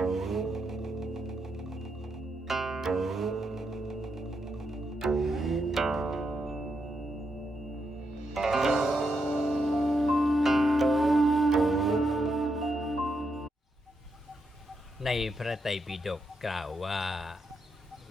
ในพระไตรปิฎกกล่าวว่า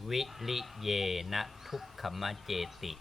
วิลิเยนะทุกขมเจติ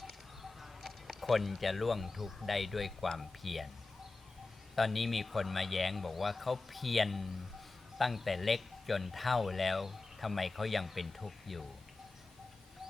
คนจะล่วงทุกข์ได้ด้วยความเพียร ตอนนี้มีคนมาแย้งบอกว่าเขาเพียรตั้งแต่เล็ก จนเท่าแล้วทำไมเขายังเป็นทุกข์อยู่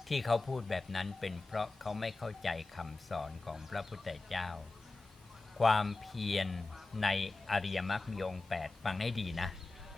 ที่เขาพูดแบบนั้นเป็นเพราะเขาไม่เข้าใจคำสอนของพระพุทธเจ้า ความเพียรในอริยมรรคมีองค์8ฟังให้ดีนะ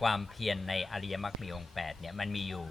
ความเพียรในอริยมรรคมีองค์8เนี่ยมันมีอยู่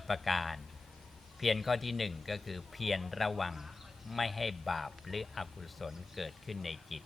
4 ประการ เพียรข้อที่ 1 ก็คือเพียรระวังไม่ให้บาปหรืออกุศลเกิดขึ้นในจิต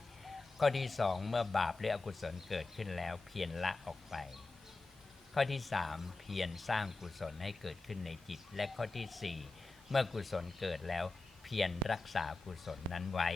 ข้อที่ 2 เมื่อบาปหรืออกุศลเกิดขึ้นแล้วเพียรละออกไป ข้อที่ 3 เพียรสร้างกุศลให้เกิดขึ้นในจิต และข้อทีสี่ 4 เมื่อกุศลเกิดแล้ว เพียรรักษากุศลนั้นไว้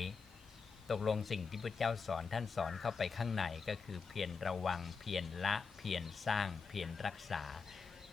ตกลงสิ่งที่พระเจ้าสอนท่านสอนเข้าไปข้างในก็คือเพียรระวังเพียรละเพียรสร้างเพียรรักษา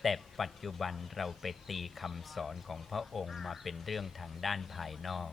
แต่ปัจจุบันเราไปตีคำสอนของพระองค์มาเป็นเรื่องทางด้านภายนอก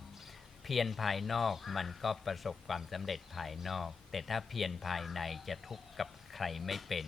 เพียรภายนอกมันก็ประสบความสำเร็จภายนอก แต่ถ้าเพียรภายในจะทุกข์กับใครไม่เป็น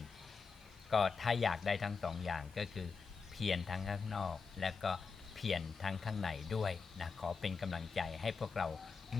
ก็ถ้าอยากได้ทั้งสองอย่างก็คือ เพียรทั้งข้างนอก และก็เพียรทั้งข้างในด้วยนะขอเป็นกำลังใจให้พวกเรา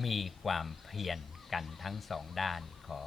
มีความเพียรกันทั้งสองด้านขอ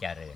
เจริญ